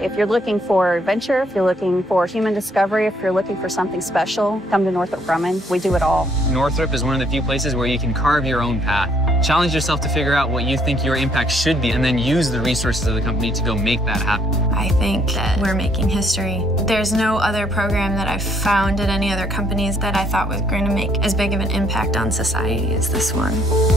If you're looking for adventure, if you're looking for human discovery, if you're looking for something special, come to Northrop Grumman. We do it all. Northrop is one of the few places where you can carve your own path. Challenge yourself to figure out what you think your impact should be and then use the resources of the company to go make that happen. I think that we're making history. There's no other program that I've found at any other companies that I thought was going to make as big of an impact on society as this one.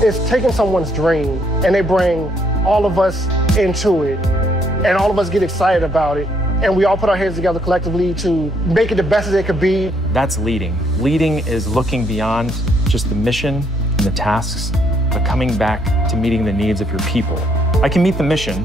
It's taking someone's dream and they bring all of us into it and all of us get excited about it and we all put our heads together collectively to make it the best as it could be. That's leading. Leading is looking beyond just the mission and the tasks, but coming back to meeting the needs of your people. I can meet the mission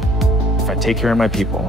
if I take care of my people.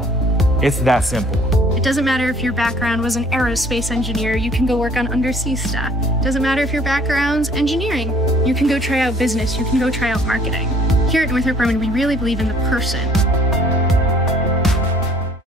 It's that simple. It doesn't matter if your background was an aerospace engineer, you can go work on undersea stuff. It doesn't matter if your background's engineering, you can go try out business, you can go try out marketing. Here at Northrop Grumman, we really believe in the person.